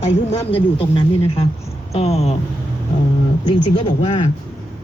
ไปหุ้มห้ามกันอยู่ตรงนั้นเนี่ยนะคะ ก็เอ่อจริงๆก็บอกว่า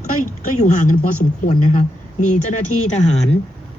ก็ก็อยู่ห่างกันพอสมควรนะคะ มีเจ้าหน้าที่ทหาร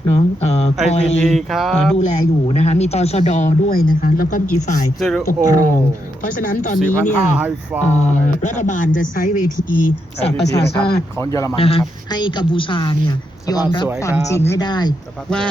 เนาะเอ่อคอย IPT ครัเอ่อบดูแลอยู่นะคะ มีตชดด้วยนะคะ แล้วก็มีฝ่ายเจริปกโอครองเพราะฉะนั้นตอนนี้เนี่ย4,500ไฮไฟเอ่อรัฐบาลจะใช้เวทีสหประชาชาติของเยอรมันนะคะครับให้กัมพูชาเนี่ยสภาพยอมรับสวยความครับจริงให้ได้สภาพว่า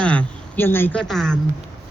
ยังไงก็ตาม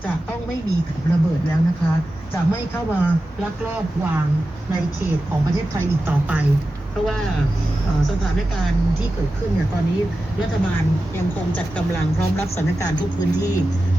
จะต้องไม่มีระเบิดแล้วนะคะ จะไม่เข้ามาลักลอบวางในเขตของประเทศไทยอีกต่อไป เพราะว่าเอ่อสถานการณ์ที่เกิดขึ้นเนี่ยตอนนี้รัฐบาลยังคงจัดกำลังพร้อมรับสถานการณ์ทุกพื้นที่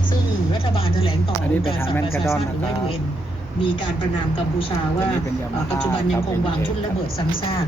ซึ่งรัฐบาลแถลงต่ออันนี้เป็นการสหประชาชาติหรือว่าฮาร์แมนกาดอนนะครับ UN มีการประนามกัมพูชาว่าอันนี้เป็น Yamaha เอ่อปัจจุบันยังคงวางครับทุ่นระเบิดซ้ำซาก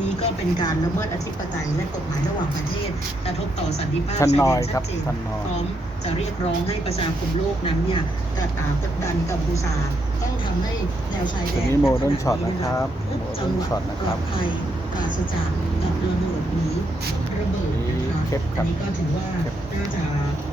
นี้ก็เป็นการละเมิดอธิปไตยและกฎหมายระหว่างประเทศกระทบต่อสันติภาพท่านชายน้แดอยนครัชับดเจนท่านน้อยพร้อมจะเรียกร้องให้ประชาคมโลกนั้นเนี่ยตระตากดดันกัมพูชา ต้องทำให้แนวชายแดตัวนนี้โมเดิร์นช็อตนะครับทุกโมเดิจัร์งนหวัดช็อตนะปคลรัอบดภัยปราศจากกับระเบิดหนีระเบิดนะคะเคปครับอันนี้ก็ถือว่าน่าจะ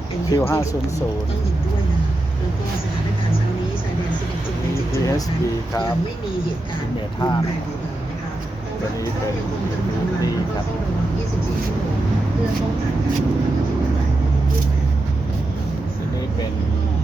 เป็นคิวเรื่องที่500ต้องเห็นด้วยนะแล้วก็สถานการณ์เช้านี้ชายแดน11จุดใน 7จังหวัดนั้น PSB ครับยังไม่มีเหตุการณ์เมรุท่านแรงเลยนะคะตัวนี้เป็นยังคงตรึงกำลังดีแล้วคก็รับเฝ้าระวัง24ชั่วโมงเพื่อป้องกันการรุกรานประเทศไทยในรูปแบบตัวนี้เป็น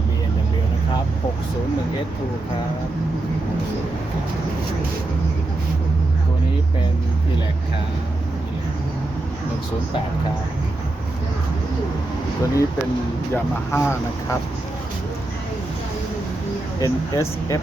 BMW นะครับ 601 S2 ครับ ตัวนี้เป็น e l e c ครับ108 ครับ ตัวนี้เป็น Yamaha นะครับ NSF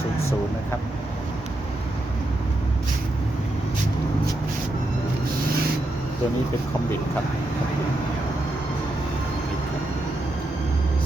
700 นะครับ ตัวนี้เป็นคอมบิทครับ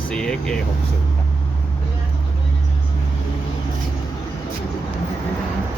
CXA 60ครับ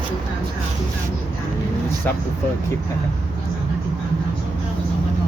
ติดตามข่าวติดตามเหตุการณ์นะคะซับวูเฟอร์คิดนะครับก็สามารถติดตามทางช่องทางของสมท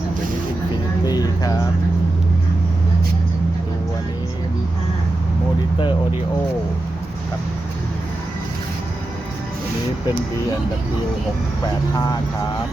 แล้วก็ตัวนี้ Infinity ครับ มอนิเตอร์ Audio ครับตัวนี้เป็น BMW 685 ครับ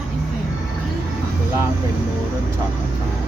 ตัวล่างเป็น m o d e r n Shot นะครับ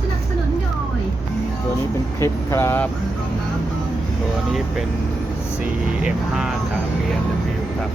สนับสนุนโดยตัวนี้เป็นคลิปครับ ตัวนี้เป็น CM5 ครับ BMW ครับ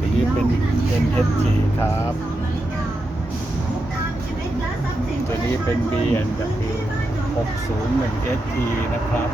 ตัวนี้เป็น NHG ครับ ตัวนี้เป็น BMW 601 ST นะครับ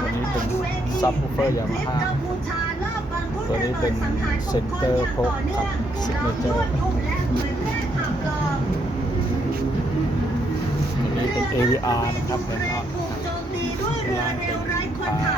ตัวนี้เป็นซับ w ูเฟอร์ยามาฮ่าตัวนี้เป็นเซนเตอร์พกกับซิกเนเจอร์ตัวนี้เป็น AVR นะครับเป็นนอกครับล่างเป็นพา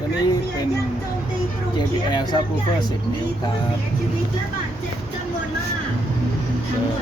ตัวนี้เป็น JBL Subwoofer 10 นิ้วครับตัว นี้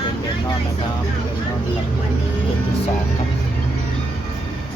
เป็นเดนนอนนะครับเดนนอนครับ1.2ครับ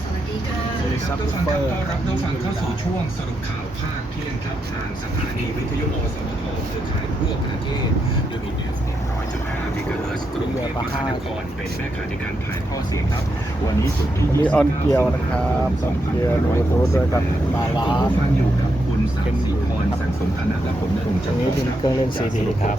สวัสดีค่ะตัวนี้ซับท่านครับต้อนรับท่งเข้าสู่ช่วงสรุปข่าวภาคเที่ยงครับทางสถานีวิทยุโอสมทเครือข่ายทั่วประเทศโดยมีเอฟเอ็มร้อยจุดห้ากิกะเฮิรตซ์กรุงเทพมหานครเป็นแม่ข่ายในการถ่ายทอดเสียงครับ วันนี้สุดที่วันนี้ออนเกียวนะครับออนเกียวดูดูด้วยกับมาลาฟฟังอยู่กับคุณสันติพรสังสมธนะและผมนรงค์ตรงนี้เป็นเครื่องเล่น CD ครับ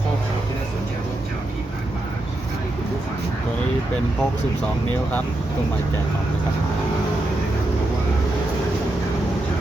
ตัวนี้เป็นพก 12 นิ้วครับตรงไม้แกะของนะครับ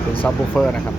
เป็นซับ w ูเฟอร์นะครับ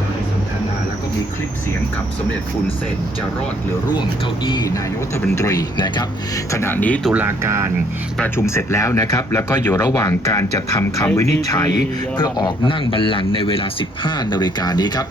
ได้สนทนาแล้วก็มีคลิปเสียงกับสมเด็จฟุนเซนจะรอดหรือร่วงเก้าอี้นายกรัฐมนตรีนะครับ ขณะนี้ตุลาการประชุมเสร็จแล้วนะครับ แล้วก็อยู่ระหว่างการจะทำคำวินิจฉัย เพื่อออกนั่งบัลลังก์ในเวลา 15 นาฬิกานี้ครับ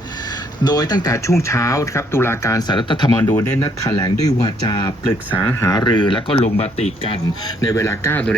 โดยตั้งแต่ช่วงเช้าครับตุลาการสารรัฐธรรมนูญได้นัดแถลงด้วยวาจาปรึกษาหารือและก็ลงมติกันในเวลา9นาฬิ